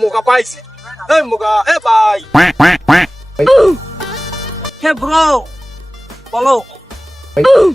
মোকা পাইছি এই মোকা এ ভাই হে ব্রো বলো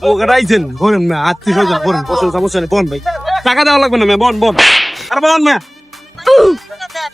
মোকা রাইছেন বলেন না আত্মীয় সোজা বলেন পছন্দ সমস্যা নেই বন ভাই টাকা দেওয়া লাগবে না বন বন আর বন মা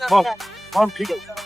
বন বন ঠিক আছে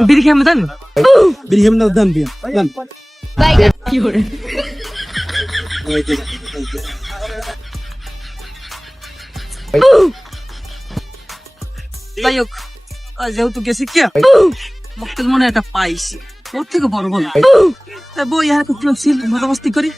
বিড়ি খেয়ে দামে বিড়ি হেমনা দান বিয়া দান কি করে যাই হোক আজ যেহেতু গেছি কি মক্কেল মনে একটা পাইছি ওর থেকে বড় বল তা বই আর একটু ছিল মজামস্তি করি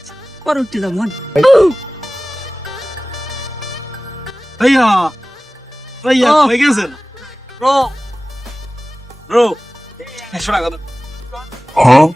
পরে উঠতে যাব? ভাইয়া ভাইয়া। হয়ে গেছেন ব্রো ব্রো একশো টাকা দাও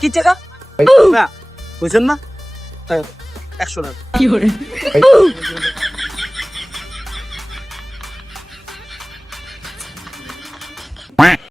কি টাকা? না বুঝছেন না? তাই একশো টাকা। কি করে?